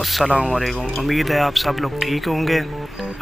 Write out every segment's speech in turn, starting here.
असलकुम उम्मीद है आप सब लोग ठीक होंगे।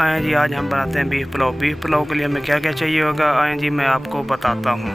आए जी, आज हम बनाते हैं बीफ पुलाव बीफ पुलाव के लिए हमें क्या क्या चाहिए होगा? आए जी, मैं आपको बताता हूँ।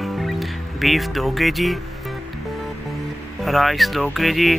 बीफ दो के जी राइस दो के जी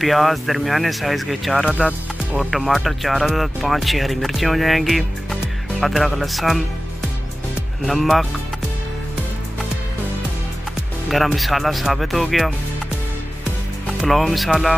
प्याज दरमियाने साइज़ के चार अदद और टमाटर चार अदद। पाँच छः हरी मिर्चें हो जाएँगी। अदरक, लहसुन, नमक। गरम मसाला साबित हो गया। पुलाव मसाला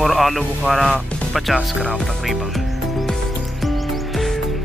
और आलू बुखारा 50 ग्राम तकरीबन।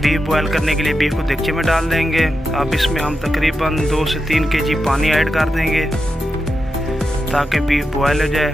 बीफ बॉयल करने के लिए बीफ को देगचे में डाल देंगे। अब इसमें हम तकरीबन दो से तीन के जी पानी ऐड कर देंगे ताकि बीफ बॉयल हो जाए।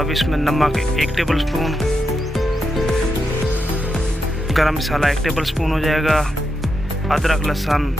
अब इसमें नमक एक टेबल स्पून गरम मसाला एक टेबल स्पून हो जाएगा, अदरक लहसुन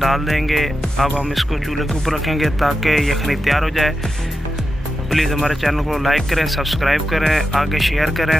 डाल देंगे। अब हम इसको चूल्हे के ऊपर रखेंगे ताकि यखनी तैयार हो जाए। प्लीज़ हमारे चैनल को लाइक करें, सब्सक्राइब करें, आगे शेयर करें।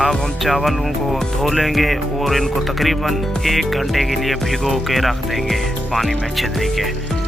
अब हम चावलों को धो लेंगे और इनको तकरीबन एक घंटे के लिए भिगो के रख देंगे पानी में अच्छे तरीके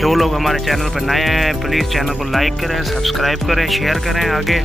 जो लोग हमारे चैनल पर नए हैं, प्लीज़ चैनल को लाइक करें, सब्सक्राइब करें, शेयर करें आगे,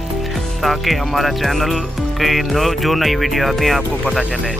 ताकि हमारा चैनल के जो नई वीडियो आती हैं, आपको पता चले।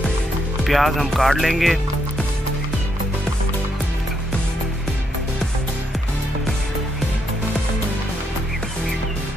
प्याज हम काट लेंगे।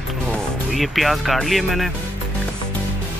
तो ये प्याज काट लिए मैंने।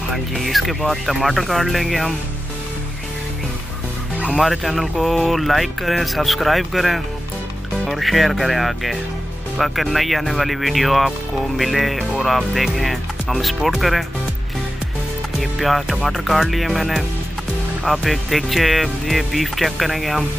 हाँ जी, इसके बाद टमाटर काट लेंगे हम। हमारे चैनल को लाइक करें, सब्सक्राइब करें और शेयर करें आगे, ताकि नई आने वाली वीडियो आपको मिले और आप देखें। हम सपोर्ट करें। ये प्याज टमाटर काट लिए मैंने। आप एक देखिए, ये बीफ चेक करेंगे हम।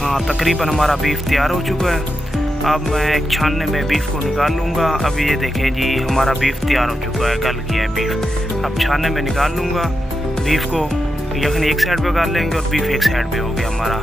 हाँ तकरीबन हमारा बीफ तैयार हो चुका है। अब मैं एक छानने में बीफ को निकाल लूँगा। अब ये देखें जी, हमारा बीफ तैयार हो चुका है। गल किया है बीफ अब छानने में निकाल लूँगा। बीफ को यखनी एक साइड पे कर लेंगे और बीफ एक साइड पे हो गया हमारा।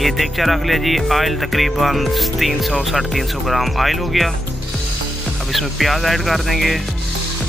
ये देखचा रख लिया जी, आयल तकरीबन तीन सौ, साढ़े तीन सौ ग्राम आयल हो गया। अब इसमें प्याज ऐड कर देंगे।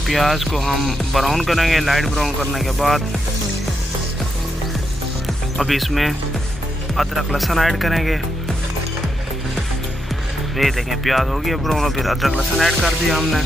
प्याज को हम ब्राउन करेंगे, लाइट ब्राउन करने के बाद। अब इसमें अदरक, लहसुन ऐड करेंगे। ये देखें, प्याज हो गया ब्राउन और फिर अदरक, लहसुन ऐड कर दिया हमने।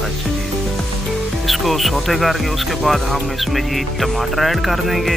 अच्छा जी। इसको सोते करके उसके बाद हम इसमें जी टमाटर ऐड कर देंगे।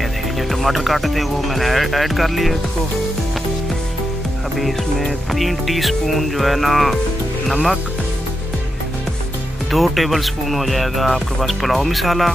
ये देखें, जो टमाटर काटे थे, वो मैंने ऐड कर लिए इसको। अभी इसमें तीन टीस्पून जो है ना नमक, दो टेबल स्पून हो जाएगा आपके पास पुलाव मसाला।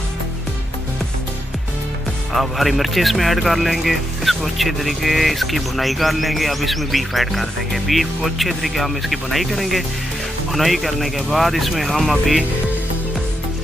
अब हरी मिर्ची इसमें ऐड कर लेंगे, इसको अच्छे तरीके इसकी भुनाई कर लेंगे। अब इसमें बीफ ऐड कर देंगे। बीफ को अच्छे तरीके हम इसकी भुनाई करेंगे। भुनाई करने के बाद इसमें हम अभी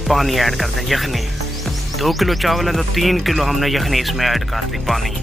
पानी ऐड कर दें, यखनी। दो किलो चावल है तो तीन किलो हमने यखनी इसमें ऐड कर दी, पानी।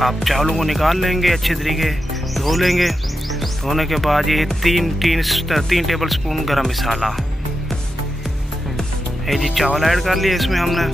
आप चावलों को निकाल लेंगे अच्छे तरीके, धो लेंगे। धोने के बाद ये तीन तीन तीन टेबल स्पून गरम मसाला। है जी, चावल ऐड कर लिए इसमें हमने।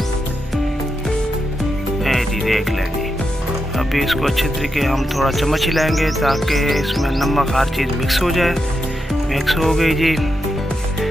है जी, देख लें जी। अभी इसको अच्छे तरीके हम थोड़ा चम्मच हिलाएँगे ताकि इसमें नमक हर चीज़ मिक्स हो जाए। मिक्स हो गई जी।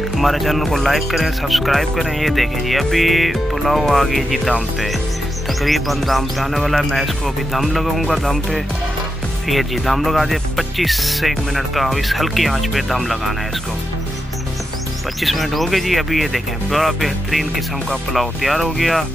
हमारे चैनल को लाइक करें सब्सक्राइब करें। ये देखें जी, अभी पुलाव आ गई जी दम पे। तकरीबन दम पे आने वाला है। मैं इसको अभी दम लगाऊँगा दम पे। ये जी। दम लगा दिए 25 से एक मिनट का। इस हल्की आँच पे दम लगाना है इसको। 25 मिनट हो गए जी। अभी ये देखें। बड़ा बेहतरीन किस्म का पुलाव तैयार हो गया।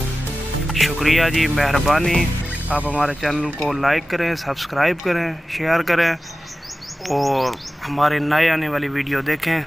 शुक्रिया जी। मेहरबानी। आप हमारे चैनल को लाइक करें, सब्सक्राइब करें, शेयर करें और हमारे नए आने वाली वीडियो देखें।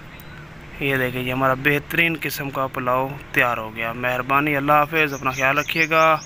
ये देखें जी। हमारा बेहतरीन किस्म का पुलाव तैयार हो गया। मेहरबानी। अल्लाह हाफ़ अपना ख्याल रखिएगा।